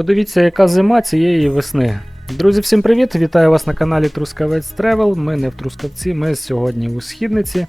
Подивіться, яка зима цієї весни. Друзі, всім привіт! Вітаю вас на каналі Трускавець Тревел. Ми не в Трускавці, ми сьогодні у східниці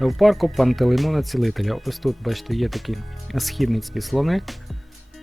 в парку Пантелеймона Цілителя. Ось тут, бачите, є такі східницькі слони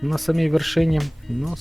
на самій вершині. Ну,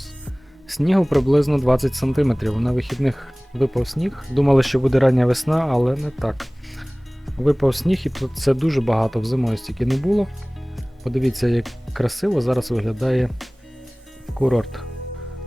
снігу приблизно 20 см. На вихідних випав сніг. Думали, що буде рання весна, але не так. Випав сніг, і тут це дуже багато взимою стільки не було. Подивіться, як красиво зараз виглядає курорт.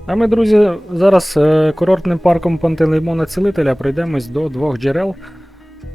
А ми, друзі, зараз е, курортним парком Пантелеймона Цілителя пройдемось до двох джерел,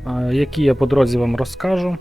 е, які я по дорозі вам розкажу.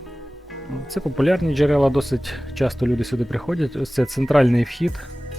Це популярні джерела, досить часто люди сюди приходять. Ось це центральний вхід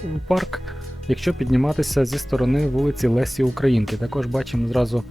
у парк, якщо підніматися зі сторони вулиці Лесі Українки. Також бачимо зразу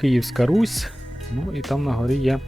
Київська Русь, ну і там на горі є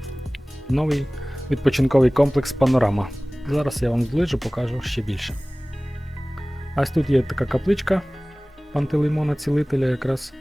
новий відпочинковий комплекс Панорама. Зараз я вам зближу, покажу ще більше. Ось тут є така капличка Пантелеймона Цілителя якраз.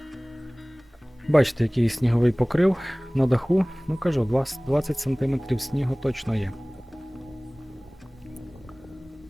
Бачите, який сніговий покрив на даху. Ну кажу, 20 20 см снігу точно є.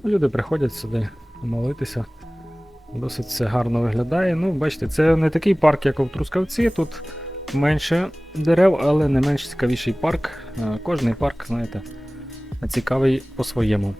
Люди приходять сюди молитися. Досить все гарно виглядає. Ну, бачите, це не такий парк, як у Трускавці. Тут менше дерев, але не менш цікавіший парк. Е, Кожний парк, знаєте, цікавий по-своєму.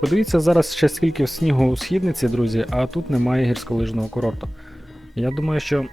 Подивіться зараз ще скільки снігу у східниці, друзі, а тут немає гірськолижного курорту. Я думаю, що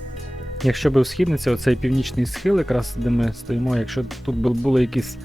якщо б в східниці оцей північний схил, якраз де ми стоїмо, якщо тут були якісь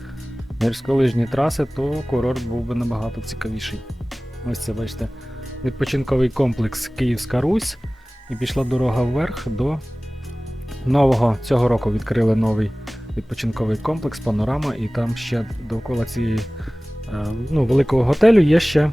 гірськолижні траси, то курорт був би набагато цікавіший. Ось це, бачите, відпочинковий комплекс Київська Русь. І пішла дорога вверх до нового цього року відкрили новий відпочинковий комплекс Панорама, і там ще довкола цієї ну, великого готелю є ще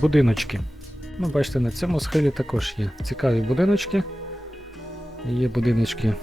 будиночки. Ну, бачите, на цьому схилі також є цікаві будиночки. Є будиночки,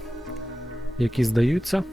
які здаються.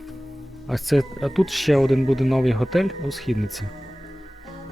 А, це, а тут ще один буде новий готель у східниці.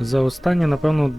За останні, напевно,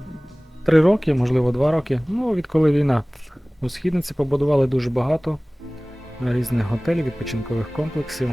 3 роки, можливо, 2 роки. Ну, відколи війна. У східниці побудували дуже багато різних готелів, відпочинкових комплексів.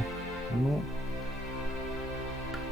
Ну,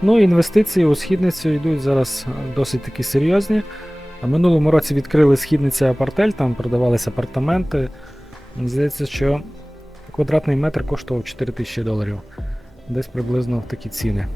Ну, інвестиції у східницю йдуть зараз е, досить такі серйозні. А Минулому році відкрили східниця апартель, там продавалися апартаменти. Мені Здається, що квадратний метр коштував 4 тисячі доларів. Десь приблизно такі ціни.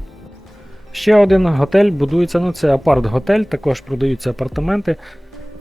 Ще один готель будується, ну це апарт-готель, також продаються апартаменти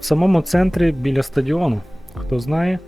в самому центрі біля стадіону. Хто знає,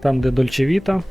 там, де Дольчевіта,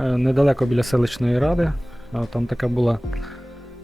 е, недалеко біля селищної ради. Там така була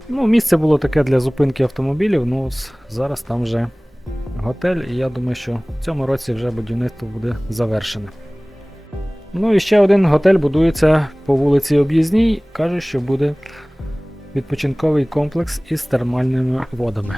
Ну, місце було таке для зупинки автомобілів, ну зараз там вже готель, і я думаю, що в цьому році вже будівництво буде завершене. Ну і ще один готель будується по вулиці Об'їзній. Кажуть, що буде відпочинковий комплекс із термальними водами.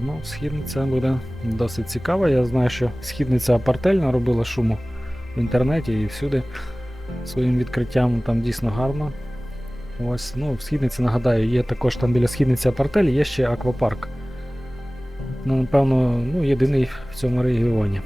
Ну, східниця буде досить цікава. Я знаю, що східниця апартельна робила шуму в інтернеті і всюди своїм відкриттям там дійсно гарно. Ось, ну, в східниці, нагадаю, є також там біля східниці апартель, є ще аквапарк. Ну, напевно, ну, єдиний в цьому регіоні.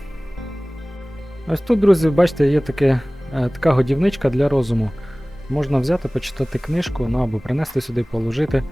Ось тут, друзі, бачите, є таке, е, така годівничка для розуму. Можна взяти, почитати книжку, ну або принести сюди, положити.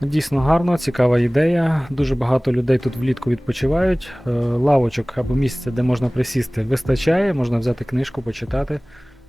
Дійсно гарно, цікава ідея. Дуже багато людей тут влітку відпочивають. Е, Лавочок або місця, де можна присісти, вистачає, можна взяти книжку, почитати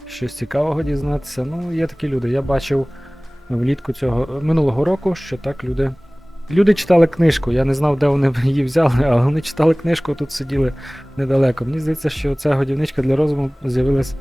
щось цікавого дізнатися. Ну, є такі люди. Я бачив влітку цього минулого року, що так люди. Люди читали книжку. Я не знав, де вони її взяли, але вони читали книжку, тут сиділи недалеко. Мені здається, що ця годівничка для розуму з'явилась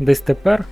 десь тепер.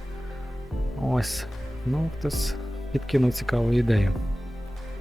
Ось. Ну, хтось підкинув цікаву ідею.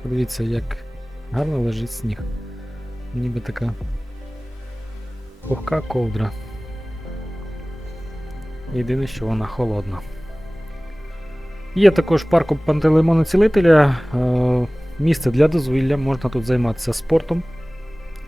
Подивіться, як гарно лежить сніг. Ніби така пухка ковдра. Єдине, що вона холодна. Є також парку Пантелеймона Цілителя. е, Місце для дозвілля, можна тут займатися спортом.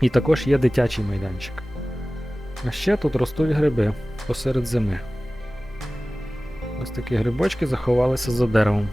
І також є дитячий майданчик. А ще тут ростуть гриби посеред зими. Ось такі грибочки заховалися за деревом.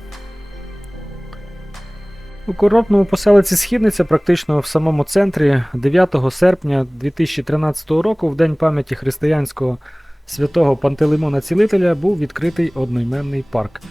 У курортному поселиці Східниця, практично в самому центрі, 9 серпня 2013 року, в день пам'яті християнського святого Пантелеймона Цілителя, був відкритий одноіменний парк.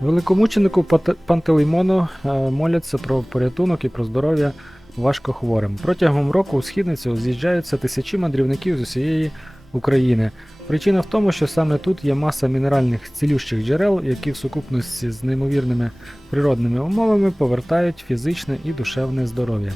Великомученику Пантелеймону е, моляться про порятунок і про здоров'я важкохворим. Протягом року у східницю з'їжджаються тисячі мандрівників з усієї України. Причина в тому, що саме тут є маса мінеральних цілющих джерел, які в сукупності з неймовірними природними умовами повертають фізичне і душевне здоров'я.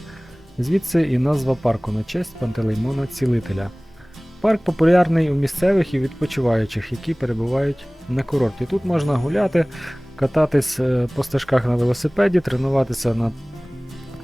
Звідси і назва парку на честь Пантелеймона Цілителя. Парк популярний у місцевих і відпочиваючих, які перебувають на курорті. Тут можна гуляти, кататись е, по стежках на велосипеді, тренуватися на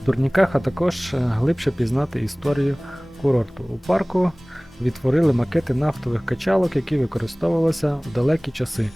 турніках, а також е, глибше пізнати історію курорту. У парку відтворили макети нафтових качалок, які використовувалися в далекі часи,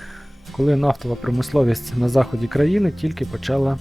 коли нафтова промисловість на заході країни тільки почала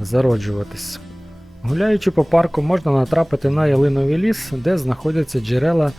зароджуватись. Гуляючи по парку, можна натрапити на ялиновий ліс, де знаходяться джерела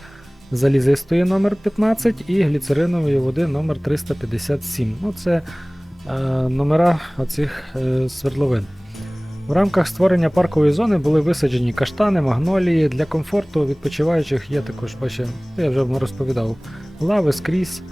залізистої номер 15 і гліцеринової води номер 357. Ну, це е, номера оцих е, свердловин. В рамках створення паркової зони були висаджені каштани, магнолії. Для комфорту відпочиваючих є також, бачите, я вже розповідав, лави скрізь.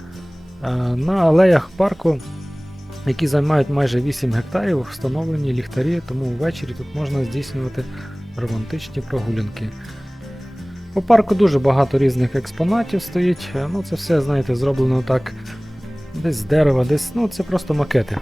Е, На алеях парку, які займають майже 8 гектарів, встановлені ліхтарі, тому ввечері тут можна здійснювати романтичні прогулянки. По парку дуже багато різних експонатів стоїть. Е, Ну, це все, знаєте, зроблено так десь з дерева, десь. Ну, це просто макети.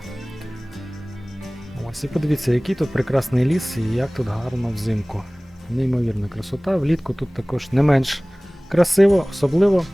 Ось і подивіться, який тут прекрасний ліс і як тут гарно взимку. Неймовірна красота. Влітку тут також не менш красиво, особливо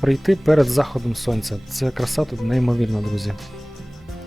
прийти перед заходом сонця. Ця краса тут неймовірна, друзі.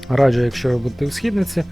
Раджу, якщо ви будете у східниці,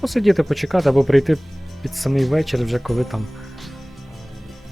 посидіти, почекати або прийти під самий вечір, вже коли там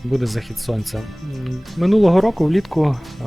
буде захід сонця. Минулого року, влітку, е,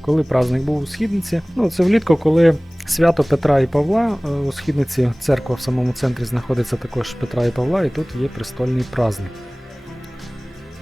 коли праздник був у східниці, ну це влітку, коли свято Петра і Павла е, у східниці, церква в самому центрі знаходиться також Петра і Павла, і тут є престольний праздник.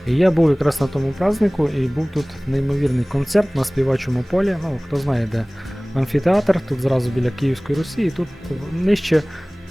І я був якраз на тому празднику, і був тут неймовірний концерт на співачому полі. Ну, хто знає, де амфітеатр, тут зразу біля Київської Русі, і тут нижче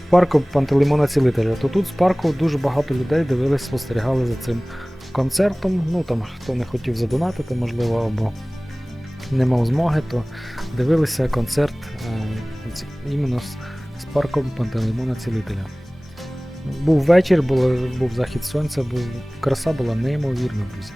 парку Пантелеймона Цілителя. То тут з парку дуже багато людей дивились, спостерігали за цим концертом. Ну там хто не хотів задонатити, можливо, або не мав змоги, то дивилися концерт е, іменно з, з парком Пантелеймона Цілителя. Був вечір, було, був захід сонця, був, краса була неймовірна, друзі.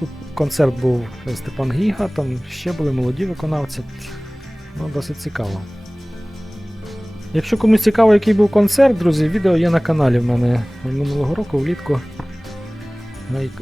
Тут концерт був Степан Гіга, там ще були молоді виконавці. Ну, досить цікаво. Якщо комусь цікаво, який був концерт, друзі, відео є на каналі в мене минулого року влітку.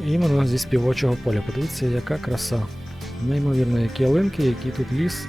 Іменно зі співочого поля. Подивіться, яка краса. Неймовірно, які ялинки, який тут ліс.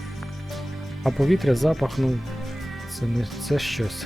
А повітря, запах, ну, це не це щось.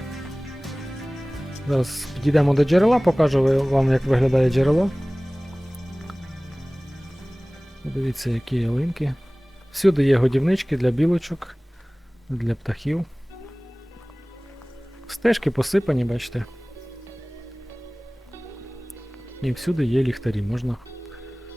Зараз підійдемо до джерела, покажу вам, як виглядає джерело. Подивіться, які ялинки. Всюди є годівнички для білочок, для птахів. Стежки посипані, бачите. І всюди є ліхтарі, можна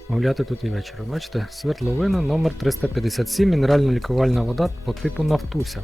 гуляти тут і вечором. Бачите, свердловина номер 357 мінеральна лікувальна вода по типу Нафтуся.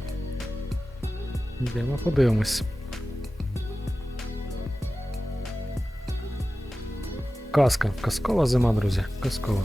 Йдемо подивимось. Казка. Казкова зима, друзі. Казкова.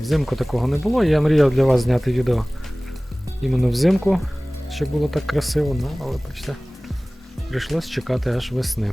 Взимку такого не було. Я мріяв для вас зняти відео іменно взимку, щоб було так красиво, ну, але бачите, прийшлось чекати аж весни.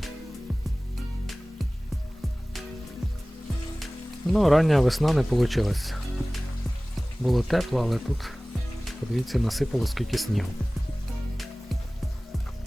Ну, рання весна не вийшла. Було тепло, але тут, подивіться, насипало скільки снігу.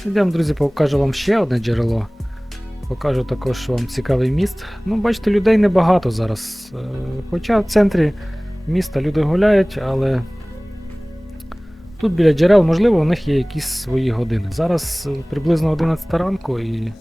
Йдемо, друзі, покажу вам ще одне джерело. Покажу також вам цікавий міст. Ну, бачите, людей небагато зараз. Е, Хоча в центрі міста люди гуляють, але тут біля джерел, можливо, у них є якісь свої години. Зараз е, приблизно 11 ранку і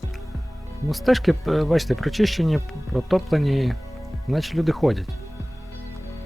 ну, стежки, е, бачите, прочищені, протоплені, наче люди ходять.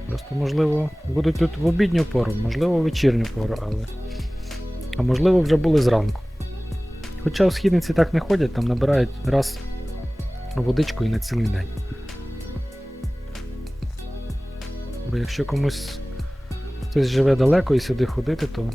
Просто, можливо, будуть тут в обідню пору, можливо, в вечірню пору, але. А можливо, вже були зранку. Хоча у східниці так не ходять, там набирають раз водичку і на цілий день. Бо якщо комусь хтось живе далеко і сюди ходити, то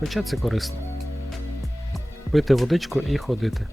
хоча це корисно. Пити водичку і ходити.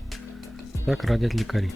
Так радять лікарі.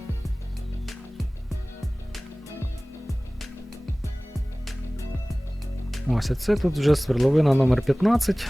Ось, а це тут вже свердловина номер 15.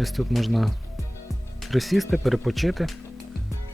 Ось тут можна присісти, перепочити.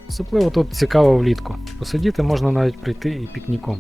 Особливо тут цікаво влітку. Посидіти можна навіть прийти і пікніком.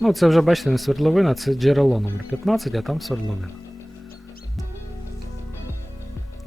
Ну, це вже бачите, не свердловина, це джерело номер 15, а там свердловина.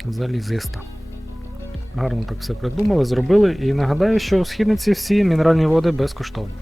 Залізиста. Гарно так все придумали, зробили. І нагадаю, що у східниці всі мінеральні води безкоштовні.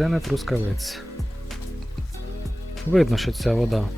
Це не трускавець. Видно, що ця вода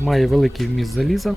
має великий вміст заліза.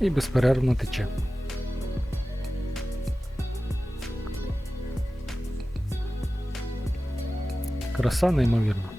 І безперервно тече. Краса неймовірна.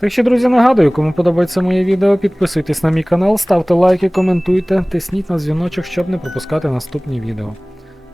Так що, друзі, нагадую, кому подобається моє відео, підписуйтесь на мій канал, ставте лайки, коментуйте, тисніть на дзвіночок, щоб не пропускати наступні відео.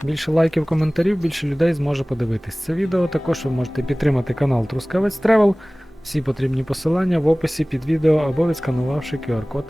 Більше лайків, коментарів, більше людей зможе подивитись це відео. Також ви можете підтримати канал Трускавець Тревел. Всі потрібні посилання в описі під відео або відсканувавши QR-код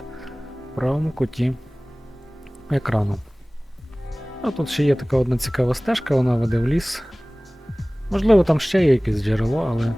в правому куті екрану. А тут ще є така одна цікава стежка, вона веде в ліс. Можливо, там ще є якесь джерело, але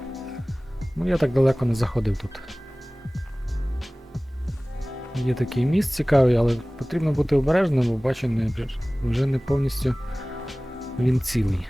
ну, я так далеко не заходив тут. Є такий міст цікавий, але потрібно бути обережним, бо бачу, не, вже не повністю він цілий.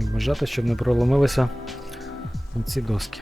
І бажати, щоб не проломилися ці доски.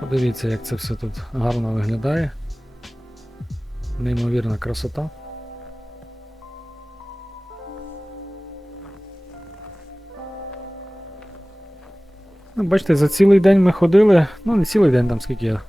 Подивіться, як це все тут гарно виглядає. Неймовірна красота. Бачите, за цілий день ми ходили, ну не цілий день, там скільки я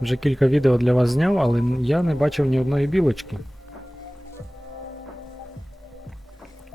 вже кілька відео для вас зняв, але я не бачив ні одної білочки.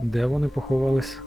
Де вони поховались?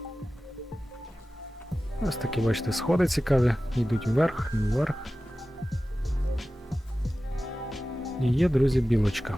Ось такі, бачите, сходи цікаві, йдуть вверх і вверх. І є, друзі, білочка.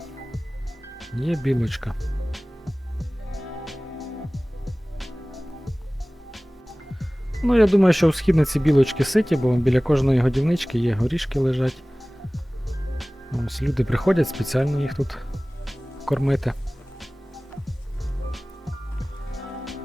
Є білочка. Ну, я думаю, що в східниці білочки ситі, бо біля кожної годівнички є горішки лежать. Ось люди приходять спеціально їх тут кормити.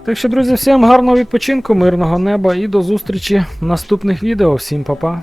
Так що, друзі, всім гарного відпочинку, мирного неба і до зустрічі в наступних відео. Всім па-па!